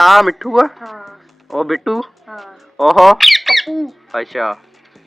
ਆ ਮਿੱਠੂ ਆ? ਹਾਂ। ਉਹ ਬਿੱਟੂ? ਹਾਂ। ਓਹੋ। ਪੱਪੂ। ਅੱਛਾ।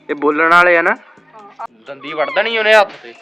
ਇਹ ਬੋਲਣ ਵਾਲੇ ਆ ਨਾ? ਦੰਦੀ ਵੱਢਦਾ ਨਹੀਂ ਉਹਨੇ ਹੱਥ ਤੇ।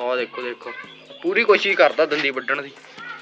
ਉਹ ਦੇਖੋ ਦੇਖੋ। ਪੂਰੀ ਕੋਸ਼ਿਸ਼ ਕਰਦਾ ਦੰਦੀ ਵੱਢਣ ਦੀ।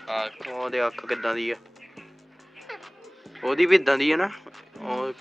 ਆ ਉਹਦੇ ਅੱਖ ਕਿੱਦਾਂ ਦੀ ਆ। ਉਹਦੀ ਵੀ ਇਦਾਂ ਦੀ ਆ ਨਾ। ਉਹ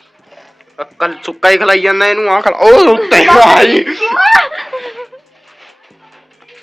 ਅੱਕਲ ਸੁੱਕਾ ਹੀ ਖਲਾਈ ਜਾਂਦਾ ਇਹਨੂੰ ਆ ਖਲਾ ਉਹ ਉੱਤੇ ਆਈ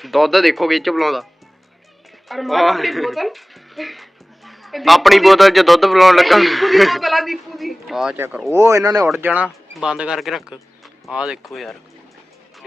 ਦੁੱਧ ਦੇਖੋ ਕਿਚ ਬਲਾਉਂਦਾ ਅਰਮਾਨ ਆਪਣੀ ਬੋਤਲ। ਆਪਣੀ ਬੋਤਲ 'ਚ ਦੁੱਧ ਬਲਾਉਣ ਲੱਗਾ। ਆ ਦੀਪੂ ਦੀ। ਆ ਚੈੱਕ ਕਰੋ। ਉਹ ਇਹਨਾਂ ਨੇ ਉੜ ਜਾਣਾ। ਬੰਦ ਕਰਕੇ ਰੱਖ। ਆ ਦੇਖੋ ਯਾਰ।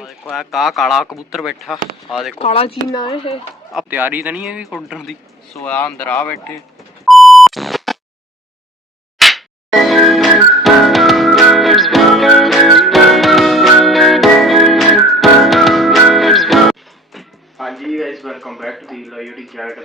ਆ ਦੇਖੋ ਆ ਕਾ ਕਾਲਾ ਕਬੂਤਰ ਬੈਠਾ। ਆ ਦੇਖੋ। ਕਾਲਾ ਚੀਨਾ ਇਹ। ਆ ਤਿਆਰੀ ਤਾਂ ਨਹੀਂ ਹੈਗੀ ਉੱਡਣ ਦੀ। ਸੋ ਆ ਅੰਦਰ ਆ ਬੈਠੇ।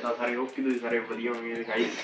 ਕਿੱਦਾਂ ਸਾਰੇ ਹੋ ਕਿ ਤੁਸੀਂ ਸਾਰੇ ਵਧੀਆ ਹੋਵੋਗੇ ਗਾਇਸ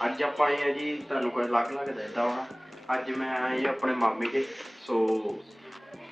ਅੱਜ ਆਪਾਂ ਆਏ ਆ ਜੀ, ਤੁਹਾਨੂੰ ਕੋਈ ਅਲੱਗ ਅਲੱਗ ਦੱਸਦਾ ਹਾਂ ਅੱਜ ਮੈਂ ਆਇਆ ਜੀ ਆਪਣੇ ਮਾਮੇ ਕੇ ਸੋ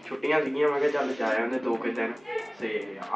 ਛੁੱਟੀਆਂ ਸੀਗੀਆਂ, ਮੈਂ ਕਿਹਾ ਚੱਲ ਜਾਇਆ ਆਉਂਦੇ ਦੋ ਕੁ ਦਿਨ। ਤੇ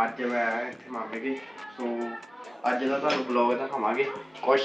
ਅੱਜ ਮੈਂ ਆਇਆ ਇੱਥੇ ਮਾਮੇ ਕੇ ਸੋ ਅੱਜ ਦਾ ਤੁਹਾਨੂੰ ਵਲੌਗ ਦਿਖਾਵਾਂਗੇ। ਕੁਛ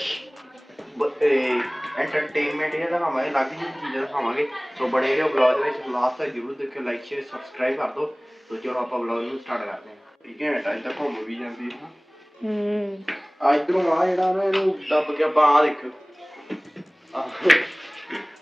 ਐਂਟਰਟੇਨਮੈਂਟ ਇਹ ਦਿਖਾਵਾਂਗੇ, ਅਲੱਗ ਜਿਹੀ ਚੀਜ਼ਾਂ ਦਿਖਾਵਾਂਗੇ। ਸੋ ਬਣੇ ਰਹੋ ਵਲੌਗ ਦੇ ਵਿੱਚ ਲਾਸਟ ਤੱਕ ਜਰੂਰ ਦੇਖਿਓ ਲਾਈਕ ਸ਼ੇਅਰ ਸਬਸਕ੍ਰਾਈਬ ਕਰ ਦਿਓ। ਸੋ ਚਲੋ ਆਪਾਂ ਵਲੌਗ ਨੂੰ ਸਟਾਰਟ ਕਰਦੇ ਹਾਂ। ਠੀਕ ਹੈ ਟਾਈਮ ਤਾਂ ਘੁੰਮ ਵੀ ਜਾਂਦੀ ਹੈ। ਹੂੰ। ਆ ਇਧਰੋਂ ਆ ਜਿਹੜਾ ਨਾ, ਇਹਨੂੰ ਦੱਬ ਕੇ ਆਪਾਂ ਆ ਦੇਖੋ।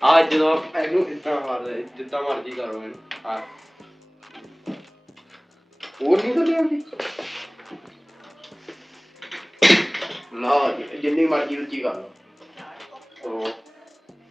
ਆ ਜਦੋਂ ਇਹਨੂੰ ਇਦਾਂ ਮਾਰਦੇ ਜਿੱਦਾਂ ਮਰਜ਼ੀ ਕਰੋ ਇਹਨੂੰ। ਆ ਹੋਰ ਨਹੀਂ ਤਾਂ ਲਿਆਉਂਦੀ। ਲਾ ਜਿੰਨੀ ਮਰਜ਼ੀ ਉੱਚੀ ਕਰ ਲਓ। ਸੋ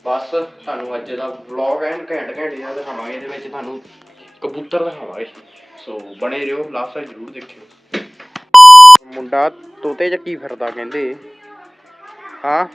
ਬਸ ਤੁਹਾਨੂੰ ਅੱਜ ਦਾ ਵਲੌਗ ਐਨ ਘੈਂਟ ਘੈਂਟ ਜਿਹਾ ਦਿਖਾਵਾਂਗੇ, ਇਹਦੇ ਵਿੱਚ ਤੁਹਾਨੂੰ ਕਬੂਤਰ ਦਿਖਾਵਾਂਗੇ। ਸੋ ਬਣੇ ਰਹੋ ਲਾਸਟ ਤੱਕ ਜ਼ਰੂਰ ਦੇਖਿਓ। ਮੁੰਡਾ ਤੋਤੇ ਚੱਕੀ ਫਿਰਦਾ ਕਹਿੰਦੇ? ਹਾਂ?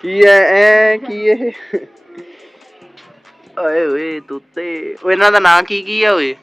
ਕੀ ਐ ਐ ਕੀ ਇਹ? ਓਏ ਓਏ ਤੋਤੇ। ਉਹ ਇਹਨਾਂ ਦਾ ਨਾਂ ਕੀ ਕੀ ਆ ਓਏ?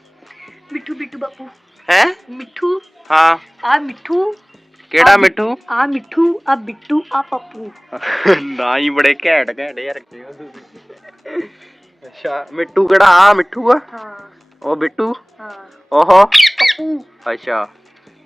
ਮਿੱਠੂ ਬਿੱਟੂ ਬਾਪੂ। ਹੈ? ਮਿੱਠੂ। ਹਾਂ। ਆ ਮਿੱਠੂ। ਕਿਹੜਾ ਮਿੱਠੂ? ਆ ਮਿੱਠੂ ਆ ਬਿੱਟੂ ਆ ਪੱਪੂ। ਨਾ ਹੀ ਬੜੇ ਘੈਂਟ ਘੈਂਟ ਯਾਰ ਤੁਸੀਂ ਅੱਛਾ ਮਿੱਟੂ ਕਿਹੜਾ? ਆ ਮਿੱਠੂ ਆ? ਹਾਂ। ਉਹ ਬਿੱਟੂ? ਹਾਂ। ਓਹੋ। ਪੱਪੂ। ਅੱਛਾ।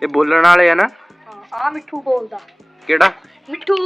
ਇਹ ਬੋਲਣ ਵਾਲੇ ਆ ਨਾ। ਆ ਮਿੱਠੂ ਬੋਲਦਾ। ਕਿਹੜਾ? ਮਿੱਠੂ।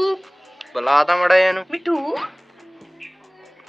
ਬੁਲਾ ਤਾਂ ਮੜਾ ਇਹਨੂੰ। ਮਿੱਠੂ।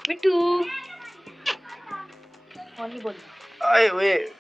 ਮਿੱਠੂ। ਹਾਂ ਨਹੀਂ ਬੋਲਦਾ। ਆਏ ਓਏ।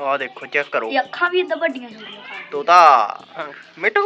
ਆ ਦੇਖੋ ਚੈੱਕ ਕਰੋ। ਇਹ ਅੱਖਾਂ ਵੀ ਇਦਾਂ ਵੱਡੀਆਂ ਖਾਣ ਤੋਤਾ। ਮਿੱਟੂ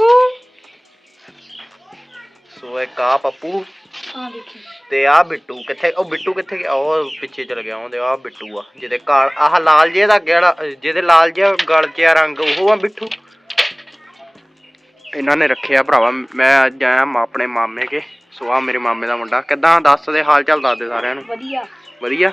ਸੋ ਇੱਕ ਆ ਪੱਪੂ। ਆ ਦੇਖੀ। ਤੇ ਆ ਬਿੱਟੂ ਕਿੱਥੇ ਉਹ ਬਿੱਟੂ ਕਿੱਥੇ ਗਿਆ? ਉਹ ਪਿੱਛੇ ਚਲ ਗਿਆ ਉਹਦੇ ਆ ਬਿੱਟੂ ਆ ਜਿਹਦੇ ਕਾਲ ਆਹ ਲਾਲ ਜਿਹਾ ਦਾ ਗੇੜਾ ਜਿਹਦੇ ਲਾਲ ਜਿਹਾ ਗਲ ਚ ਆ ਰੰਗ ਉਹ ਆ ਬਿੱਟੂ। ਇਹਨਾਂ ਨੇ ਰੱਖਿਆ ਭਰਾਵਾ ਮੈਂ ਅੱਜ ਆਇਆ ਮਾ- ਆਪਣੇ ਮਾਮੇ ਕੇ ਸੋ ਆ ਮੇਰੇ ਮਾਮੇ ਦਾ ਮੁੰਡਾ। ਕਿੱਦਾਂ ਦੱਸ ਦੇ ਹਾਲ ਚਾਲ ਦੱਸ ਦੇ ਸਾਰਿਆਂ ਨੂੰ। ਵਧੀਆ। ਵਧੀਆ?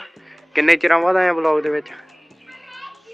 ਕਿੰਨੇ ਚਿਰਾਂ ਬਾਅਦ ਆਇਆ ਵਲੌਗ ਦੇ ਵਿੱਚ?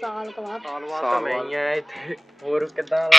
ਸਾਲ ਬਾਅਦ। ਸਾਲ ਬਾਅਦ ਤਾਂ ਮੈਂ ਹੀ ਆਇਆ ਇੱਥੇ। ਹੋਰ ਕਿੱਦਾਂ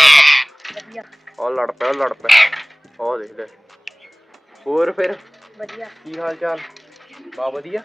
ਵਧੀਆ। ਉਹ ਲੜ ਪਿਆ ਲੜ ਪਿਆ। ਉਹ ਦੇਖ ਲੈ। ਹੋਰ ਫਿਰ? ਵਧੀਆ। ਕੀ ਹਾਲ ਚਾਲ? ਬਾ ਵਧੀਆ।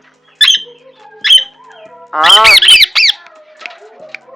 ਆ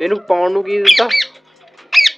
ਇਹਨੂੰ ਪਾਉਣ ਨੂੰ ਕੀ ਦਿੱਤਾ?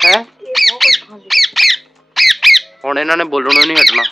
ਹੈ? ਇਹ ਬਹੁਤ ਕੁਝ ਖਾਂਦੇ ਹੁਣ ਇਹਨਾਂ ਨੇ ਬੋਲਣੋਂ ਨਹੀਂ ਹਟਣਾ।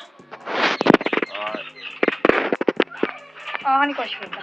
ਆ ਨਹੀਂ ਕੁਝ ਹੁੰਦਾ।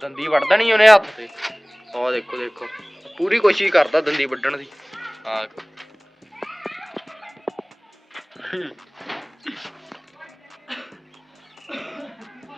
ਦੰਦੀ ਵੱਢਦਾ ਨਹੀਂ ਉਹਨੇ ਹੱਥ ਤੇ। ਉਹ ਦੇਖੋ ਦੇਖੋ। ਪੂਰੀ ਕੋਸ਼ਿਸ਼ ਕਰਦਾ ਦੰਦੀ ਵੱਢਣ ਦੀ। ਆ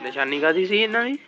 ਨਿਸ਼ਾਨੀ ਕਾਦੀ ਸੀ ਇਹਨਾਂ ਦੀ?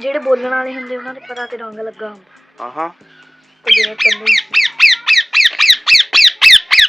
ਜਿਹੜੇ ਬੋਲਣ ਵਾਲੇ ਹੁੰਦੇ ਉਹਨਾਂ ਦੇ ਪਰਾਂ ਤੇ ਰੰਗ ਲੱਗਾ ਹੁੰਦਾ। ਆਹਾਂ। ਤੇ ਜਿਹੜੇ ਕੰਨੂ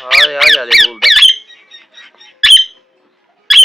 ਆ ਆ ਜਿਆਦੇ ਬੋਲਦਾ।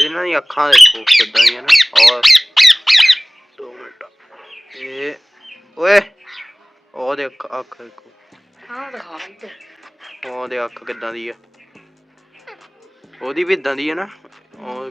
ਇਹਨਾਂ ਦੀਆਂ ਅੱਖਾਂ ਦੇਖੋ ਕਿੱਦਾਂ ਦੀਆਂ ਨਾ। ਔਰ ਦੋ ਮਿੰਟ। ਇਹ ਓਏ ਉਹਦੇ ਅੱਖ ਅੱਖ ਦੇਖੋ। ਆਹ ਦਿਖਾ ਇੱਧਰ ਉਹਦੇ ਅੱਖ ਕਿੱਦਾਂ ਦੀ ਆ। ਉਹਦੀ ਵੀ ਇਦਾਂ ਦੀ ਆ ਨਾ। ਉਹ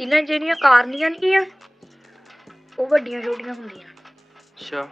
ਇਹਨਾਂ ਜਿਹੜੀਆਂ ਕਾਰਨੀਆਂ ਨਹੀਂ ਆ ਉਹ ਵੱਡੀਆਂ ਛੋਟੀਆਂ ਹੁੰਦੀਆਂ। ਅੱਛਾ।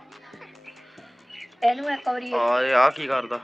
ਇਹਨੂੰ ਇੱਕ ਵਾਰੀ ਆ ਇਹ ਆ ਕੀ ਕਰਦਾ?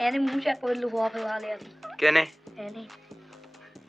ਇਹਨੇ ਮੂੰਹ ਚ ਇੱਕ ਵਾਰੀ ਲੁਹਾ ਫਸਾ ਲਿਆ ਸੀ। ਕਿਹਨੇ? ਇਹਨੇ।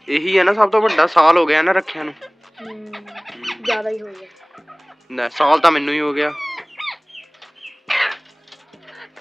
ਇਹੀ ਆ ਨਾ ਸਭ ਤੋਂ ਵੱਡਾ ਸਾਲ ਹੋ ਗਿਆ ਨਾ ਰੱਖਿਆ ਨੂੰ। ਜ਼ਿਆਦਾ ਹੀ ਹੋ ਗਿਆ। ਨਾ ਸਾਲ ਤਾਂ ਮੈਨੂੰ ਹੀ ਹੋ ਗਿਆ।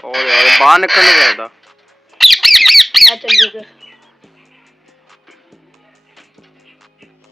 ਉਹ ਯਾਰ ਬਾਹਰ ਨਿਕਲ ਨਹੀਂ ਕਰਦਾ ਆ ਚੱਲ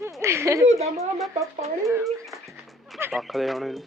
ਜੇਗਾ ਰੱਖ ਦੇ ਹੁਣ। ਇਹਨੂੰ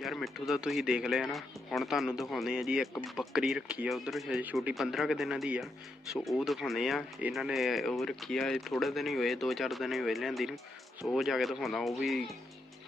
ਯਾਰ ਮਿੱਠੂ ਦਾ ਤੁਸੀਂ ਦੇਖ ਲਿਆ ਨਾ ਹੁਣ ਤੁਹਾਨੂੰ ਦਿਖਾਉਂਦੇ ਆ ਜੀ ਇੱਕ ਬੱਕਰੀ ਰੱਖੀ ਆ ਉਧਰ ਛੋਟੀ 15 ਕੁ ਦਿਨਾਂ ਦੀ ਆ। ਸੋ ਉਹ ਦਿਖਾਉਂਦੇ ਆ ਇਹਨਾਂ ਨੇ ਉਹ ਰੱਖੀ ਆ ਥੋੜੇ ਦਿਨ ਹੀ ਹੋਏ 2-4 ਦਿਨ ਹੀ ਹੋਏ ਲਿਆਂਦੀ ਨੂੰ। ਸੋ ਉਹ ਜਾ ਕੇ ਦਿਖਾਉਂਦਾ ਉਹ ਵੀ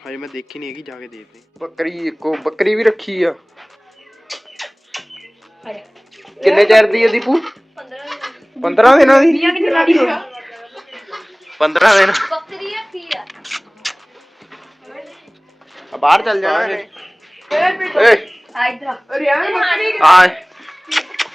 ਹਜੇ ਮੈਂ ਦੇਖੀ ਨਹੀਂ ਹੈਗੀ ਜਾ ਕੇ ਦੇਖਦੇ ਬੱਕਰੀ ਇੱਕੋ ਬੱਕਰੀ ਵੀ ਰੱਖੀ ਆ। ਕਿੰਨੇ ਚਿਰ ਦੀ ਆ ਦੀਪੂ? 15 ਦਿਨਾਂ ਦੀ। ਦੀਆਂ ਕਿੰਨਾ ਦੀ? 15 ਦਿਨ। ਬੱਕਰੀ ਆ ਕੀ ਆ? ਆ ਬਾਹਰ ਚੱਲ ਜਾਣਾ ਏ। ਇਧਰ ਆ।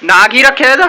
ਨਾ ਕੀ ਰੱਖਿਆ ਇਹਦਾ?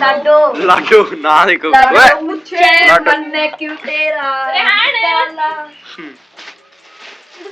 ਲਾਡੋ। ਲਾਡੋ ਨਾ ਦੇਖੋ। ਓਏ। ਮੁੱਛੇ ਲਾਡੋ। ਮੰਨੇ ਕਿਉਂ ਤੇਰਾ? ਰਹਿਣ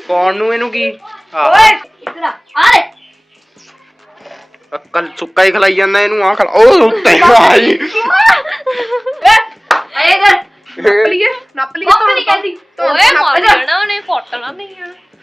ਕੌਣ ਨੂੰ ਇਹਨੂੰ ਕੀ? ਆ। ਓਏ ਇਧਰ ਆ। ਆ ਰੇ ਕੱਲ ਸੁੱਕਾ ਹੀ ਖਲਾਈ ਜਾਂਦਾ ਇਹਨੂੰ ਆ ਖਲਾ ਉਹ ਉੱਤੇ ਆਈ ਆਏ ਇਧਰ ਨੱਪਲੀਏ ਨੱਪਲੀਏ ਬੱਕਰੀ ਕਹਿੰਦੀ ਓਏ ਮਾਰ ਜਾਣਾ ਉਹਨੇ ਫੋਟਣਾ ਨਹੀਂ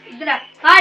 ਇਧਰ ਆ ਹਾਂ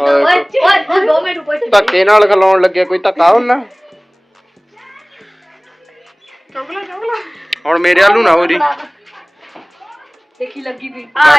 ਓਏ ਓਏ ਦੋ ਮਿੰਟ ਰੁਕੋ ਧੱਕੇ ਨਾਲ ਖਲਾਉਣ ਲੱਗੇ ਕੋਈ ਧੱਕਾ ਹੁੰਦਾ? ਚੌਗਲਾ ਚੌਗਲਾ। ਹੁਣ ਮੇਰੇ ਵੱਲ ਨੂੰ ਨਾ ਹੋ ਜੀ ਦੇਖੀ ਲੱਗੀ ਵੀ। ਆ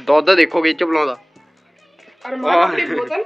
ਦੁੱਧ ਦੇਖੋ ਕਿੱਚ ਬਲਾਉਂਦਾ ਅਰਮਾਨ ਆਪਣੀ ਬੋਤਲ।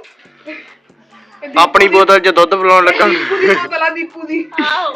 ਆਪਣੀ ਬੋਤਲ 'ਚ ਦੁੱਧ ਬਲਾਉਣ ਲੱਗਾ ਦੀਪੂ ਦੀ ਬੋਤਲ ਆ ਦੀਪੂ ਦੀ। ਆਓ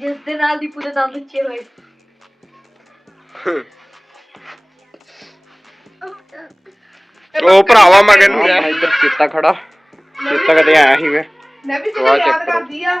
ਜਿਸ ਦੇ ਨਾਲ ਦੀ ਪੂਰੇ ਨਾਲ ਬੱਚੇ ਹੋਏ। ਉਹ ਭਰਾਵਾ ਮੈਂ ਕਹਿੰਦਾ ਮੈਂ ਇੱਧਰ ਚਿੱਤਾ ਖੜਾ। ਚਿੱਤਾ ਕਦੇ ਆਇਆ ਸੀ ਮੈਂ। ਮੈਂ ਵੀ ਵਾਹ, ਤੈਨੂੰ ਯਾਦ। ਕਰਦੀ ਆ।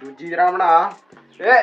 ਦੂਜੀ ਤਰ੍ਹਾਂ ਬਣਾ। ਏ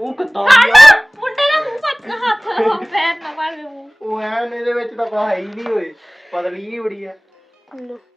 ਉਹ ਕਿੱਦਾਂ ਮੁੰਡੇ ਦਾ ਮੂੰਹ ਪੱਟ ਹੱਥ ਪੈਰ ਨਾ ਮਾਰ ਮੂੰਹ। ਉਹ ਐਨ ਇਹਦੇ ਵਿੱਚ ਤਾਂ ਕੋਈ ਹੈ ਹੀ ਨਹੀਂ ਹੋਏ। ਪਤਲੀ ਹੀ ਬੜੀ ਆ।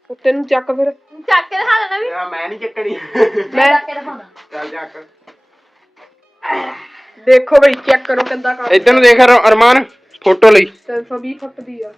ਉਹ ਤੈਨੂੰ ਚੱਕ ਫਿਰ। ਚੱਕ ਕੇ ਦਿਖਾ ਦੇਣਾ ਵੀ। ਆ, ਮੈਂ ਨਹੀਂ ਚੱਕਣੀ। ਮੈਂ ਚੱਕ ਕੇ ਦਿਖਾਉਣਾ। ਚੱਲ ਚੱਕ। ਦੇਖੋ ਬਈ ਚੈੱਕ ਕਰੋ ਕਿੰਦਾ ਕਰ ਇੱਧਰ ਨੂੰ ਦੇਖ ਅਰ- ਅਰਮਾਨ ਫੋਟੋ ਲਈ। 320 ਫੁੱਟ ਦੀ ਆ।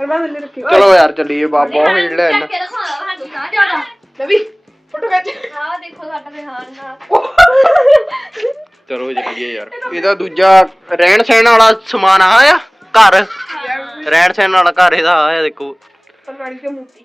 ਅਰਮਾਨ ਥੱਲੇ ਰੱਖੀ। ਚਲੋ ਯਾਰ ਚੱਲੀਏ ਬਾਬਾ ਹੀੜ ਲੈ ਚੱਕ ਕੇ ਦਿਖਾਉਣਾ ਸਾਨੂੰ ਨਾ ਜਾਣਾ। ਨਵੀ ਫੋਟੋ ਖਿੱਚ। ਹਾਂ ਦੇਖੋ ਸਾਡਾ ਬਿਹਾਰ ਨਾਲ ਚਲੋ ਚੱਲੀਏ ਯਾਰ। ਇਹਦਾ ਦੂਜਾ ਰਹਿਣ ਸਹਿਣ ਵਾਲਾ ਸਮਾਨ ਆ ਆ ਘਰ। ਰਹਿਣ ਸਹਿਣ ਵਾਲਾ ਘਰ ਇਹਦਾ ਆ ਦੇਖੋ। ਪਰਵਾੜੀ ਤੇ ਮੂਤੀ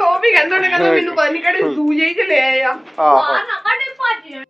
ਉਹ ਵੀ ਕਹਿੰਦੇ ਨੇ ਕਹਿੰਦੇ ਮੈਨੂੰ ਪਤਾ ਨਹੀਂ ਕਿਹੜੇ ਜ਼ੂ ਜਿਹੀ ਚ ਲੈ ਆਏ ਆ। ਆਹੋ। ਨਾ ਕੱਢੇ ਭੱਜ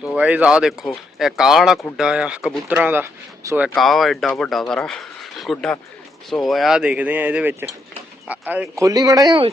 ਸੋ ਗਾਇਸ ਆ ਦੇਖੋ ਇਹ ਕਾਹ ਵਾਲਾ ਖੁੱਡਾ ਆ ਕਬੂਤਰਾਂ ਦਾ। ਸੋ ਇਹ ਕਾਹ ਵਾ ਐਡਾ ਵੱਡਾ ਸਾਰਾ ਖੁੱਡਾ। ਸੋ ਆ ਦੇਖਦੇ ਆ ਇਹਦੇ ਵਿੱਚ। ਖੋਲੀ ਮੜਾ ਓਏ।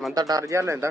ਮਨ ਤਾਂ ਡਰ ਜਾ ਲੈਂਦਾ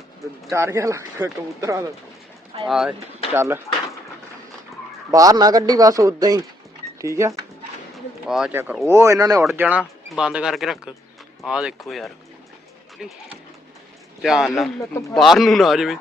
ਡਰ ਜਾ ਲੱਗਦਾ ਕਬੂਤਰਾਂ ਦਾ। ਆ ਚੱਲ। ਬਾਹਰ ਨਾ ਕੱਢੀ ਬਸ ਉਦਾਂ ਹੀ। ਠੀਕ ਆ? ਆ ਚੈੱਕ ਕਰ। ਉਹ ਇਹਨਾਂ ਨੇ ਉੱਡ ਜਾਣਾ। ਬੰਦ ਕਰਕੇ ਰੱਖ। ਆ ਦੇਖੋ ਯਾਰ। ਧਿਆਨ ਨਾਲ। ਬਾਹਰ ਨੂੰ ਨਾ ਆ ਜਾਵੇ।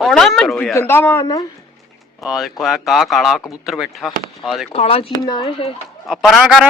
ਆਉਣਾ ਮੈਂ। ਜਿੰਦਾ ਮਾਰਨਾ ਆ ਦੇਖੋ ਆ ਕਾ ਕਾਲਾ ਕਬੂਤਰ ਬੈਠਾ। ਆ ਦੇਖੋ। ਕਾਲਾ ਚੀਨਾ ਇਹ। ਆ ਪਰਾਂ ਕਰ।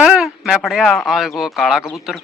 ਮੈਂ ਫੜਿਆ। ਆ ਦੇਖੋ ਕਾਲਾ ਕਬੂਤਰ।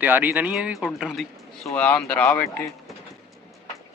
ਤਿਆਰੀ ਤਾਂ ਨਹੀਂ ਹੈਗੀ ਉੱਡਣ ਦੀ। ਸੋ ਆ ਅੰਦਰ ਆ ਬੈਠੇ।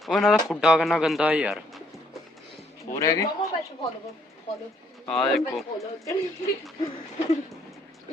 ਉਹ ਇਹਨਾਂ ਦਾ ਖੁੱਡਾ ਕਿੰਨਾ ਗੰਦਾ ਹੈ ਯਾਰ। ਹੋਰ ਹੈਗੇ? ਆ ਦੇਖੋ।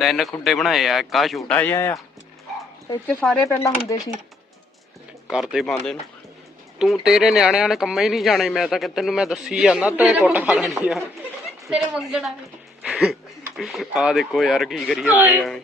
ਤਿੰਨ ਖੁੱਡੇ ਬਣਾਏ ਆ ਇੱਕ ਆ ਛੋਟਾ ਜਿਹਾ ਆ। ਇੱਥੇ ਸਾਰੇ ਪਹਿਲਾਂ ਹੁੰਦੇ ਸੀ। ਕਰਦੇ ਪਾਉਂਦੇ ਨੂੰ। ਤੂੰ ਤੇਰੇ ਨਿਆਣਿਆਂ ਵਾਲੇ ਕੰਮਾਂ ਹੀ ਨਹੀਂ ਜਾਣੇ ਮੈਂ ਤਾਂ ਕਿ ਤੈਨੂੰ ਮੈਂ ਦੱਸੀ ਜਾਂਦਾ ਤੇ ਕੁੱਟ ਖਾ ਲੈਣੀ ਆ। ਤੇਰੇ ਮੰਗਣਾ। ਆ ਦੇਖੋ ਯਾਰ ਕੀ ਕਰੀ ਜਾਂਦੇ ਆ ਐਵੇਂ।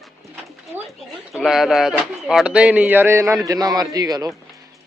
ਲੈ ਲੈ ਤਾਂ। ਹਟਦੇ ਹੀ ਨਹੀਂ ਯਾਰ ਇਹਨਾਂ ਨੂੰ ਜਿੰਨਾ ਮਰਜ਼ੀ ਗਾ ਲੋ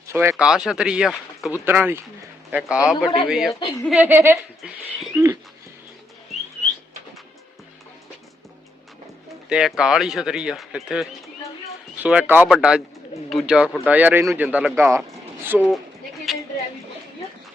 ਸੋ ਇਹ ਕਾ ਛਤਰੀ ਆ ਕਬੂਤਰਾਂ ਦੀ। ਇਹ ਕਾ ਵੱਡੀ ਪਈ ਆ। ਤੇ ਇਹ ਕਾਲੀ ਛਤਰੀ ਆ ਇੱਥੇ। ਸੋ ਇਹ ਕਾ ਵੱਡਾ ਦੂਜਾ ਖੁੱਡਾ ਯਾਰ ਇਹਨੂੰ ਜਿੰਦਾ ਲੱਗਾ। ਸੋ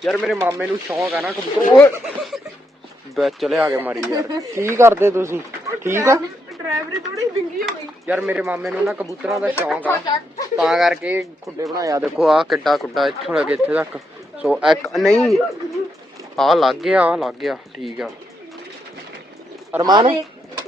ਯਾਰ ਮੇਰੇ ਮਾਮੇ ਨੂੰ ਸ਼ੌਂਕ ਆ ਨਾ ਕਬੂਤਰ ਓਏ। ਵਿੱਚ ਲਿਆ ਕੇ ਮਾਰੀ ਯਾਰ। ਕੀ ਕਰਦੇ ਤੁਸੀਂ? ਠੀਕ ਆ? ਡਰਾਈਵਰੀ ਥੋੜੀ ਵਿੰਗੀ ਹੋ ਗਈ। ਯਾਰ ਮੇਰੇ ਮਾਮੇ ਨੂੰ ਨਾ ਕਬੂਤਰਾਂ ਦਾ ਸ਼ੌਂਕ ਆ। ਤਾਂ ਕਰਕੇ ਖੁੱਡੇ ਬਣਾਇਆ। ਦੇਖੋ ਆ ਕਿੱਡਾ ਖੁੱਡਾ ਇੱਥੋਂ ਲੈ ਕੇ ਇੱਥੇ ਤੱਕ। ਸੋ ਇੱਕ ਨਹੀਂ ਆ ਲੱਗ ਗਿਆ ਆ ਲੱਗ ਗਿਆ। ਠੀਕ ਆ। ਅਰਮਾਨ?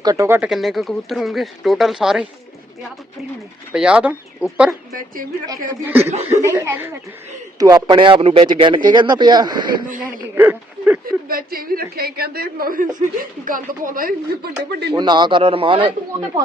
ਘੱਟੋ ਘੱਟ ਕਿੰਨੇ ਕੁ ਕਬੂਤਰ ਹੋਣਗੇ? ਟੋਟਲ ਸਾਰੇ? 50 ਤੋਂ ਉੱਪਰ ਬੱਚੇ ਵੀ ਰੱਖੇ ਨਹੀਂ ਹੈ ਨਹੀਂ ਤੂੰ ਆਪਣੇ ਆਪ ਨੂੰ ਵਿੱਚ ਗਿਣ ਕੇ ਕਹਿੰਦਾ ਪਿਆ। ਤੈਨੂੰ ਕਹਿਣ ਕੇ ਕਹਿੰਦਾ। ਬੱਚੇ ਵੀ ਰੱਖੇ ਕਹਿੰਦੇ ਗੰਦ ਪਾਉਂਦਾ ਇਹ ਵੱਡੇ ਵੱਡੇ ਉਹ ਨਾ ਕਰ ਅਰਮਾਨ।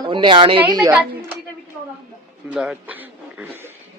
ਉਹ ਨਿਆਣੇ ਦੀ ਆ। ਦੇ ਵਿੱਚ ਲਾਉਂਦਾ ਹੁੰਦਾ। ਲੈ।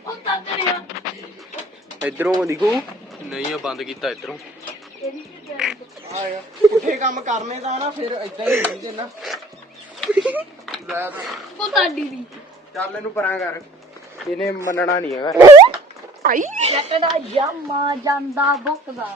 ਉਹ ਤੱਕ ਰਿਹਾ ਇਧਰੋਂ ਦਿਖੋ। ਨਹੀਂ ਆ ਬੰਦ ਕੀਤਾ ਇਧਰੋਂ। ਆਇਆ। ਪੁੱਠੇ ਕੰਮ ਕਰਨੇ ਦਾ ਨਾ ਫਿਰ ਇਦਾਂ ਹੀ ਹੁੰਦੇ ਨਾ। ਲੈ ਤਾਂ ਉਹ ਤੁਹਾਡੀ ਦੀ ਚੱਲ ਇਹਨੂੰ ਪਰਾਂ ਕਰ। ਇਹਨੇ ਮੰਨਣਾ ਨਹੀਂ ਹੈਗਾ। ਆਈ। ਜੱਟ ਦਾ ਜਾਮਾ ਜਾਂਦਾ ਬੁੱਕਦਾ।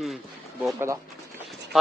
ਹੂੰ ਬੋਕ ਦਾ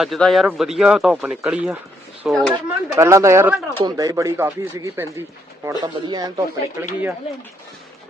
ਅੱਜ ਤਾਂ ਯਾਰ ਵਧੀਆ ਧੁੱਪ ਨਿਕਲੀ ਆ। ਸੋ ਪਹਿਲਾਂ ਤਾਂ ਯਾਰ ਧੁੰਦ ਹੀ ਬੜੀ ਕਾਫੀ ਸੀਗੀ ਪੈਂਦੀ। ਹੁਣ ਤਾਂ ਵਧੀਆ ਐਨ ਧੁੱਪ ਨਿਕਲ ਗਈ ਆ।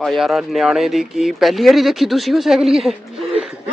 ਆ ਯਾਰ ਨਿਆਣੇ ਦੀ ਕੀ ਪਹਿਲੀ ਵਾਰੀ ਦੇਖੀ ਤੁਸੀਂ ਉਹ ਸਾਈਕਲ ਹੀ ਇਹ?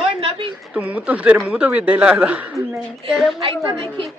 ਓਏ ਨਬੀ ਤੂੰ ਮੂੰਹ ਤੋਂ ਤੇਰੇ ਮੂੰਹ ਤੋਂ ਵੀ ਇਦਾਂ ਹੀ ਲੱਗਦਾ। ਨਹੀਂ ਤੇਰੇ ਮੂੰਹ ਆਈ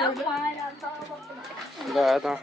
ਤਾਂ ਲੈ ਤਾਂ।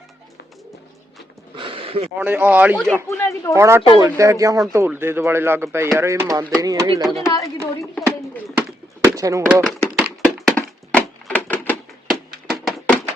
ਹੁਣ ਆਲੀ ਉਹ ਦੀਪੂ ਹੁਣ ਆ ਢੋਲ ਤੇ ਗਿਆ ਹੁਣ ਢੋਲ ਦੇ ਦੁਆਲੇ ਲੱਗ ਪਏ ਯਾਰ, ਇਹ ਮੰਨਦੇ ਨਹੀਂ ਇਹ, ਲੈ ਪਿੱਛੇ ਨੂੰ ਹੋ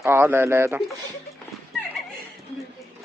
ਆ ਲੈ ਲੈ ਤਾਂ।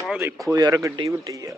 ਆ ਦੇਖੋ ਯਾਰ, ਗੱਡੀ ਵੱਡੀ ਆ।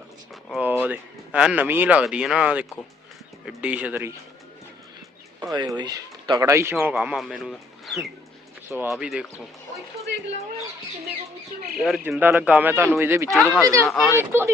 ਆ ਦੇ ਐ ਨਵੀਂ ਲੱਗਦੀ ਹੈ ਨਾ ਆ ਦੇਖੋ। ਏਡੀ ਛਤਰੀ। ਓਏ ਓਏ ਤਗੜਾ ਹੀ ਸ਼ੌਂਕ ਆ ਮਾਮੇ ਨੂੰ ਦਾ ਸੋ ਆ ਵੀ ਦੇਖੋ। ਇੱਥੋਂ ਦੇਖ ਲਾ ਓਏ ਕਿੰਨੇ ਕਬੂਤਰ ਯਾਰ ਜਿੰਦਾ ਲੱਗਾ ਮੈਂ ਤੁਹਾਨੂੰ ਇਹਦੇ ਵਿੱਚੋਂ ਦਿਖਾ ਦਿੰਦਾ ਆ ਦੇਖੋ।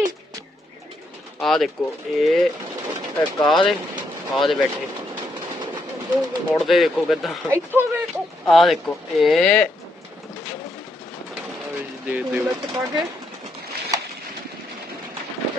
ਆ ਦੇਖੋ ਇਹ ਇੱਕ ਆ ਦੇ ਆ ਦੇ ਬੈਠੇ। ਮੁੜਦੇ ਦੇਖੋ ਕਿੱਦਾਂ। ਇੱਥੋਂ ਵੇਖ ਆ ਦੇਖੋ ਇਹ ਦੇ ਦੇ ਵਿੱਚ ਪਾ ਕੇ।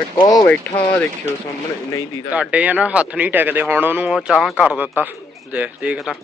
ਇੱਕ ਉਹ ਬੈਠਾ ਦੇਖਿਓ ਸਾਹਮਣੇ। ਨਹੀਂ ਦੀਦਾ। ਤੁਹਾਡੇ ਆ ਨਾ ਹੱਥ ਨਹੀਂ ਟਿਕਦੇ ਹੁਣ ਉਹਨੂੰ ਉਹ ਚਾਹ ਕਰ ਦਿੱਤਾ। ਦੇਖ ਦੇਖ ਤਾਂ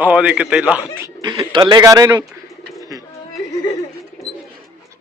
ਆਹ ਦੇ ਕਿਤੇ ਲਾਤੀ। ਥੱਲੇ ਕਰ ਇਹਨੂੰ।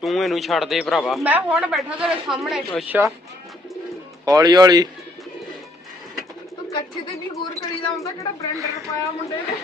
ਤੂੰ ਇਹਨੂੰ ਛੱਡ ਦੇ ਭਰਾਵਾ। ਮੈਂ ਹੁਣ ਬੈਠਾ ਤੇਰੇ ਸਾਹਮਣੇ। ਅੱਛਾ। ਹੌਲੀ ਹੌਲੀ। ਤੂੰ ਕੱਚੇ ਤੇ ਵੀ ਹੋਰ ਕਰੀਦਾ ਹੁੰਦਾ ਕਿਹੜਾ ਬ੍ਰੈਂਡਰ ਪਾਇਆ ਮੁੰਡੇ ਨੇ।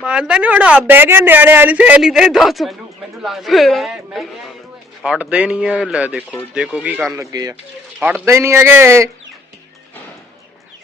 ਮੰਨਦਾ ਨਹੀਂ ਹੁਣ ਆ ਬਹਿ ਗਿਆ ਨਿਆਣੇ ਵਾਲੀ ਸਹੇਲੀ ਤੇ ਦੱਸ। ਮੈਨੂੰ ਮੈਨੂੰ ਲੱਗਦਾ ਮੈਂ ਮੈਂ ਹਟਦੇ ਨਹੀਂ ਹੈ ਲੈ ਦੇਖੋ ਦੇਖੋ ਕੀ ਕਰਨ ਲੱਗੇ ਆ। ਹਟਦੇ ਨਹੀਂ ਹੈਗੇ ਇਹ।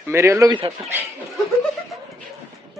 ਮੇਰੇ ਵੱਲੋਂ ਵੀ ਸੱਟ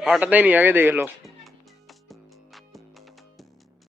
ਹਟਦੇ ਨਹੀਂ ਹੈਗੇ ਦੇਖ ਲਓ।